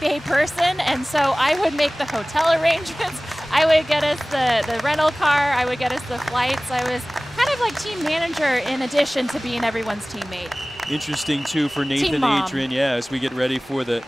person, and so I would make the hotel arrangements. I would get us the, the rental car. I would get us the flights. I was kind of like team manager in addition to being everyone's teammate. Interesting too for Nathan Adrian, yeah, as we get ready for the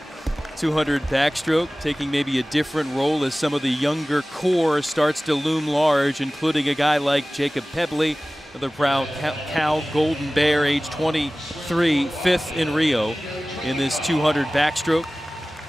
200 backstroke, taking maybe a different role as some of the younger core starts to loom large, including a guy like Jacob Pebley, the proud Cal Golden Bear, age 23, fifth in Rio in this 200 backstroke.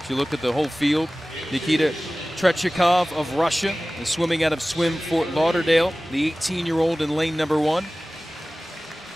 If you look at the whole field, Nikita Tretyakov of Russia is swimming out of Swim Fort Lauderdale, the 18-year-old in lane number one.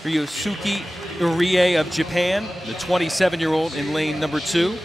Ryosuke Irie of Japan, the 27-year-old in lane number two.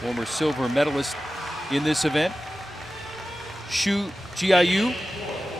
Former silver medalist in this event. Xu Jiayu,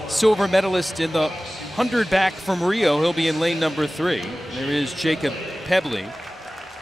silver medalist in the 100 back from Rio. He'll be in lane number three. There is Jacob Pebley,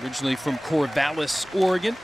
originally from Corvallis, Oregon.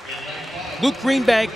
Luke Greenbank,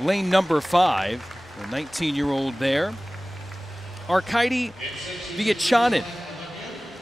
lane number five, a 19-year-old there. Arkady Vyatchanin,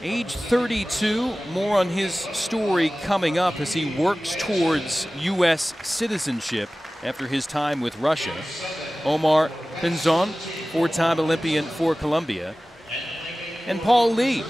age 32. More on his story coming up as he works towards U.S. citizenship after his time with Russia. Omar Pinzon, four-time Olympian for Colombia. And Paul Lee,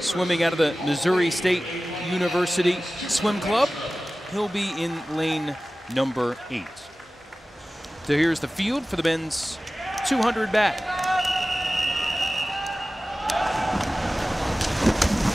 swimming out of the Missouri State University Swim Club. He'll be in lane number eight. So here's the field for the men's 200 back.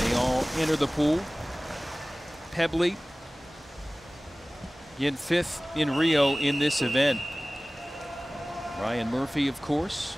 They all enter the pool. Pebley in fifth in Rio in this event. Ryan Murphy, of course,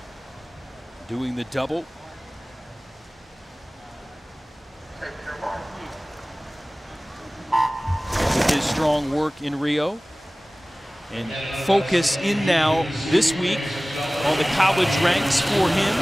doing the double. Strong work in Rio and focus in now this week on the college ranks for him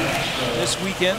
this weekend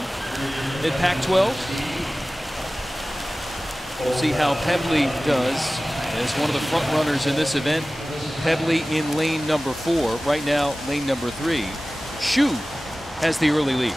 at Pac-12. We'll see how Pebley does as one of the front runners in this event. Pebley in lane number four. Right now, lane number three. Xu has the early lead.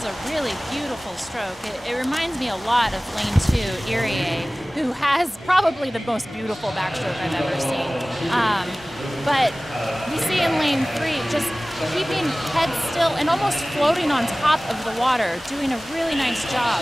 Has a really beautiful stroke. It, it reminds me a lot of lane two, Irie, who has probably the most beautiful backstroke I've ever seen. Um, but we see in lane three just keeping head still and almost floating on top of the water, doing a really nice job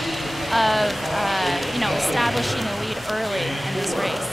of uh, you know establishing a lead early in this race.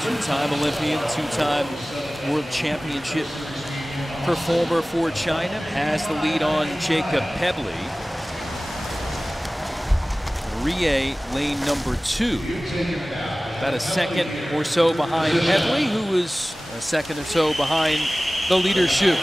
Two-time Olympian, two-time World Championship performer for China, has the lead on Jacob Pebley. Rie, lane number two. About a second or so behind Pebley, who was a second or so behind the leader Xu.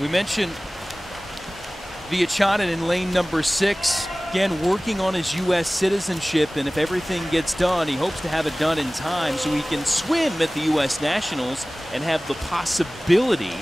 We mentioned Vyatchanin in lane number six. Again, working on his U.S. citizenship, and if everything gets done, he hopes to have it done in time so he can swim at the U.S. Nationals and have the possibility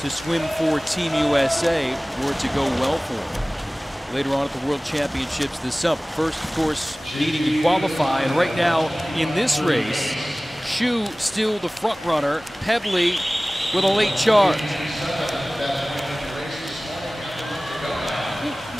to swim for Team USA were it to go well for him later on at the World Championships this summer. First, of course, needing to qualify, and right now in this race, Xu still the front runner. Pebley with a late charge.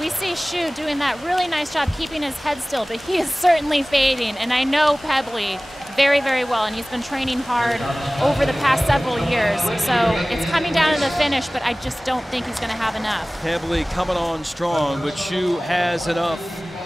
We see Xu doing that really nice job keeping his head still, but he is certainly fading. And I know Pebley very, very well, and he's been training hard over the past several years. So it's coming down to the finish, but I just don't think he's going to have enough. Pebley coming on strong, but Xu has enough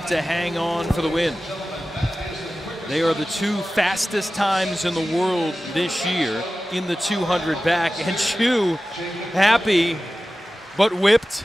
to hang on for the win. They are the two fastest times in the world this year in the 200 back, and Xu happy but whipped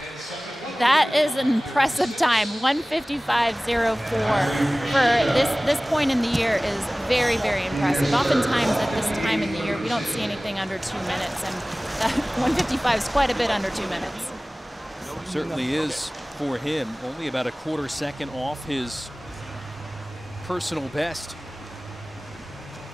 that is an impressive time. 155.04 for this this point in the year is very very impressive. Oftentimes at this time in the year we don't see anything under two minutes, and 155 is quite a bit under two minutes. Certainly is for him. Only about a quarter second off his personal best.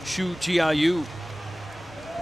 Xu Jiayu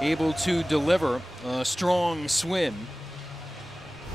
able to deliver a strong swim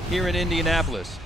here in Indianapolis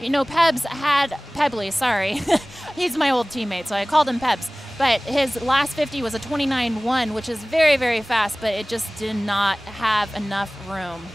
you know, Pebs had Pebley, sorry. He's my old teammate, so I called him Pebs. But his last 50 was a 29-1, which is very, very fast, but it just did not have enough room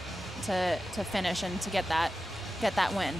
to, to finish and to get that get that win.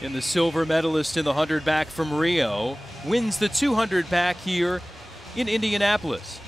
In the silver medalist in the 100 back from Rio, wins the 200 back here in Indianapolis.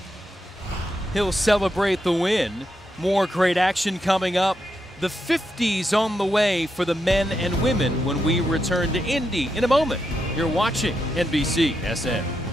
He'll celebrate the win. More great action coming up. The 50s on the way for the men and women when we return to Indy in a moment. You're watching NBC SN.